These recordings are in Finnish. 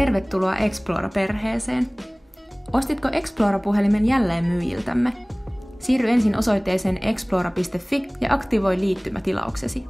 Tervetuloa Explora-perheeseen! Ostitko Explora-puhelimen jälleen myyjiltämme? Siirry ensin osoitteeseen explora.fi ja aktivoi liittymätilauksesi.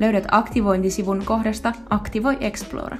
Löydät aktivointisivun kohdasta Aktivoi Explora.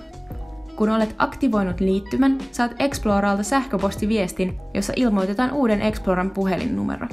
Kun olet aktivoinut liittymän, saat Exploralta sähköpostiviestin, jossa ilmoitetaan uuden Exploran puhelinnumero.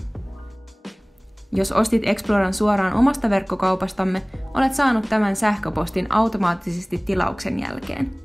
Jos ostit Exploran suoraan omasta verkkokaupastamme, olet saanut tämän sähköpostin automaattisesti tilauksen jälkeen.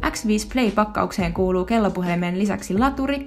X5 Play-pakkaukseen kuuluu kellopuhelimen lisäksi laturi,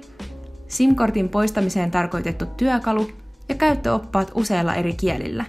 SIM-kortin poistamiseen tarkoitettu työkalu ja käyttöoppaat useilla eri kielillä.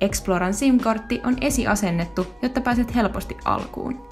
Exploran SIM-kortti on esiasennettu, jotta pääset helposti alkuun.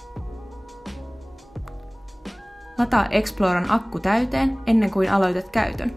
Lataa Exploran akku täyteen ennen kuin aloitat käytön.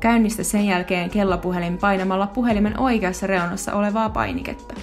Käynnistä sen jälkeen kellopuhelin painamalla puhelimen oikeassa reunassa olevaa painiketta.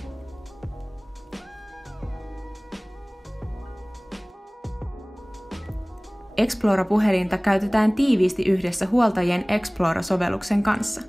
Explora-puhelinta käytetään tiiviisti yhdessä huoltajien Explora-sovelluksen kanssa.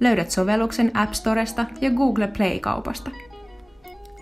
Löydät sovelluksen App Storesta ja Google Play-kaupasta.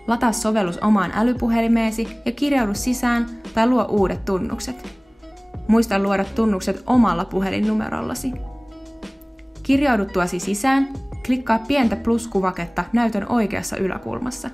Lataa sovellus omaan älypuhelimeesi ja kirjaudu sisään tai luo uudet tunnukset. Muista luoda tunnukset omalla puhelinnumerollasi. Kirjauduttuasi sisään, klikkaa pientä pluskuvaketta näytön oikeassa yläkulmassa.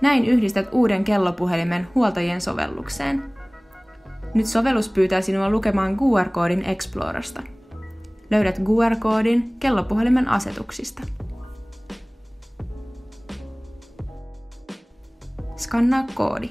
Näin yhdistät uuden kellopuhelimen huoltajien sovellukseen – nyt sovellus pyytää sinua lukemaan QR-koodin Explorasta. Löydät QR-koodin kellopuhelimen asetuksista. Skannaa koodi.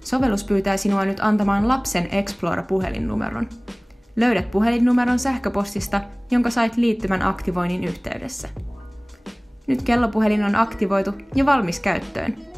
Sovellus pyytää sinua nyt antamaan lapsen Explora-puhelinnumeron. Löydät puhelinnumeron sähköpostista, jonka sait liittymän aktivoinnin yhteydessä. Nyt kellopuhelin on aktivoitu ja valmis käyttöön.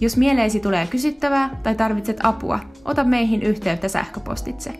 Jos mieleesi tulee kysyttävää tai tarvitset apua, ota meihin yhteyttä sähköpostitse.